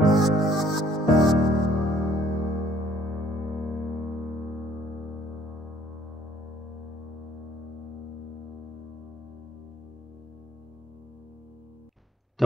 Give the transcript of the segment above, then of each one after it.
ท่าน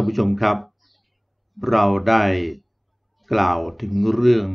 ผู้ชมครับ เราได้กล่าวถึงเรื่อง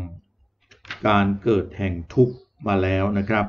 การเกิดแห่งทุกข์มาแล้วนะครับ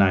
ใน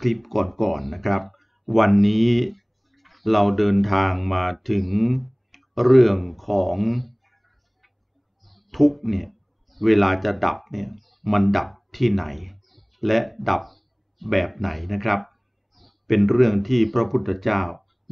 คลิปก่อนๆนนะครับ วันนี้เราเดินทางมาถึงเรื่องของ ทุกเนี่ยเวลาจะดับเนี่ยมันดับที่ไหน และดับแบบไหนนะครับ เป็นเรื่องที่พระพุทธเจ้า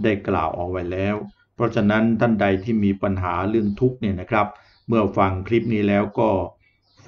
ได้กล่าวเอาไว้แล้ว เพราะฉะนั้นท่านใดที่มีปัญหาเรื่องทุกเนี่ยนะครับ เมื่อฟังคลิปนี้แล้วก็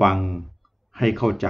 ฟังให้เข้าใจ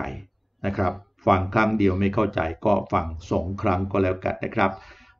นะครับ ฟังครั้งเดียวไม่เข้าใจก็ฟังสองครั้งก็แล้วกันนะครับ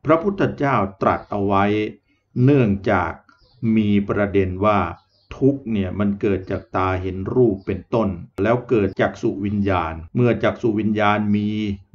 พระพุทธเจ้าตรัสเอาไว้เนื่องจากมีประเด็นว่า ทุกเนี่ยมันเกิดจากตาเห็นรูปเป็นต้น แล้วเกิดจากสุวิญญาณ เมื่อจากสุวิญญาณมี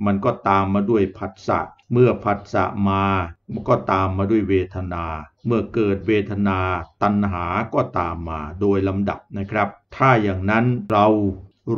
มันก็ตามมาด้วยผัสสะเมื่อผัสสะมามันก็ตามมาด้วยเวทนา เมื่อเกิดเวทนา ตัณหาก็ตามมาโดยลำดับนะครับ ถ้าอย่างนั้นเรา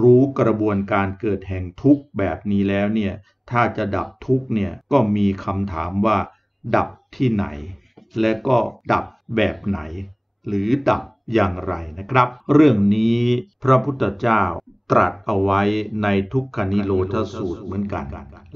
รู้กระบวนการเกิดแห่งทุกข์แบบนี้แล้วเนี่ยถ้าจะดับทุกข์เนี่ยก็มีคำถามว่า ดับที่ไหน และก็ดับแบบไหน หรือดับ อย่างไรนะครับ เรื่องนี้พระพุทธเจ้าตรัสเอาไว้ในทุกขนิโรธสูตรเหมือนกัน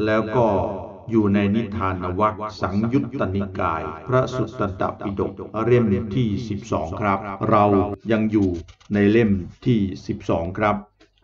แล้วก็อยู่ในนิทานวัคสังยุตตนิกาย พระสุตตปิฎกเล่มที่ 12 ครับ เรายังอยู่ในเล่มที่ 12 ครับ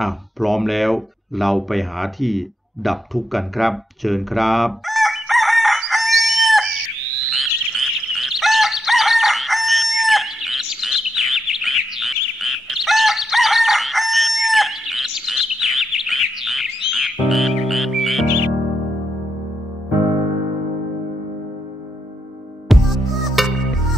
อะพร้อมแล้วเราไปหาที่ดับทุกข์กันครับ เชิญครับ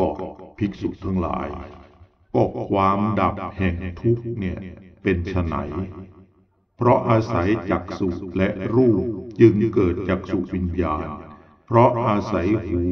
ก่อนภิกษุทั้งหลาย ก็ความดับแห่งทุกเนี่ยเป็นไฉนเพราะอาศัยจักสุและรูปจึงเกิดจักสุวิญญาณ เพราะอาศัยหู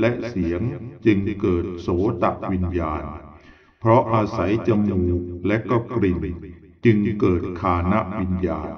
และเสียงจึงเกิดโสตวิญญาณ เพราะอาศัยจมูกและก็กลิ่น จึงเกิดคานะวิญญาณ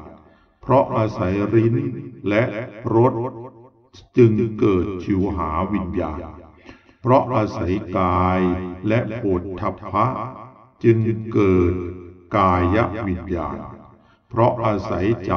เพราะอาศัยริ้นและรสจึงเกิดชิวหาวิญญาณ เพราะอาศัยกายและโผฏฐัพพะ จึงเกิดกายวิญญาณ เพราะอาศัยใจ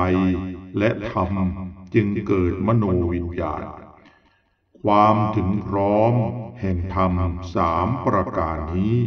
และธรรมจึงเกิดมโนวิญญาณ ความถึงพร้อมแห่งธรรมสามประการนี้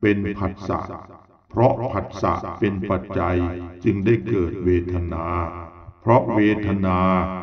เป็นผัสสะเพราะผัสสะเป็นปัจจัยจึงได้เกิดเวทนา เพราะเวทนา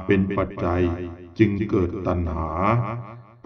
เป็นปัจจัยจึงเกิดตัณหา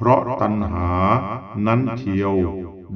เพราะตัณหานั้นเทียว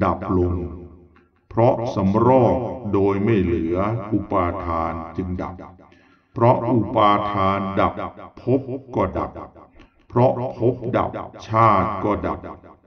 ดับลง เพราะสำรอกโดยไม่เหลืออุปาทานจึงดับ เพราะอุปาทานดับภพก็ดับ เพราะภพดับชาติก็ดับ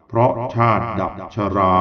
เพราะชาติดับชรา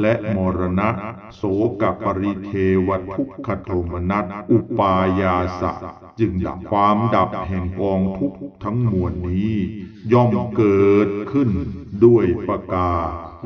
และมรณะ โสกปริเทวทุกขโทมนัสอุปายาสะ จึงดับความดับแห่งกองทุกทั้งมวลนี้ ย่อมเกิดขึ้นด้วยประกา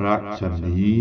รฉนี้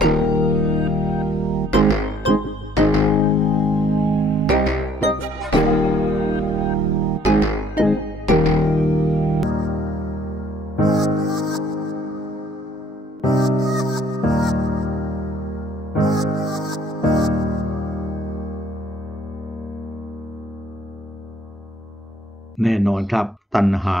แน่นอนครับ ตัณหา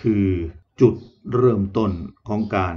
คือจุดเริ่มต้นของการ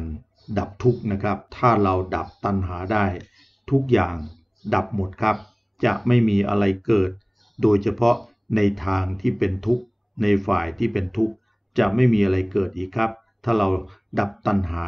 ดับทุกข์นะครับ ถ้าเราดับตัณหาได้ ทุกอย่างดับหมดครับ จะไม่มีอะไรเกิด โดยเฉพาะในทางที่เป็นทุกข์ในฝ่ายที่เป็นทุกข์จะไม่มีอะไรเกิดอีกครับ ถ้าเราดับตัณหา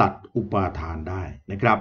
ตัดอุปาทานได้นะครับ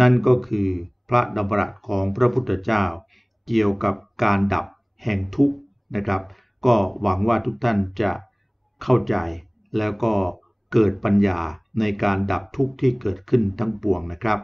นั่นก็คือพระดำรัสของพระพุทธเจ้า เกี่ยวกับการดับแห่งทุกข์นะครับ ก็หวังว่าทุกท่านจะเข้าใจ แล้วก็เกิดปัญญาในการดับทุกข์ที่เกิดขึ้นทั้งปวงนะครับ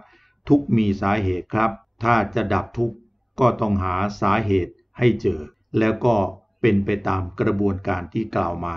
ทุกมีสาเหตุครับ ถ้าจะดับทุกข์ก็ต้องหาสาเหตุให้เจอ แล้วก็เป็นไปตามกระบวนการที่กล่าวมา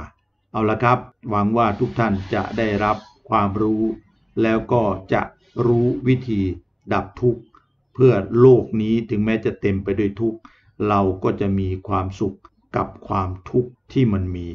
เอาละครับ หวังว่าทุกท่านจะได้รับความรู้ แล้วก็จะรู้วิธีดับทุกข์เพื่อโลกนี้ถึงแม้จะเต็มไปด้วยทุกข์เราก็จะมีความสุข กับความทุกข์ที่มันมี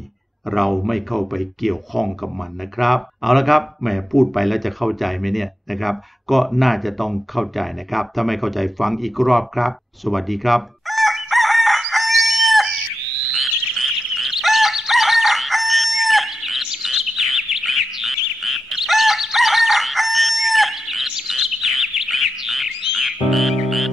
เราไม่เข้าไปเกี่ยวข้องกับมันนะครับ เอาละครับแหมพูดไปแล้วจะเข้าใจไหมเนี่ยนะครับ ก็น่าจะต้องเข้าใจนะครับ ถ้าไม่เข้าใจฟังอีกรอบครับ สวัสดีครับ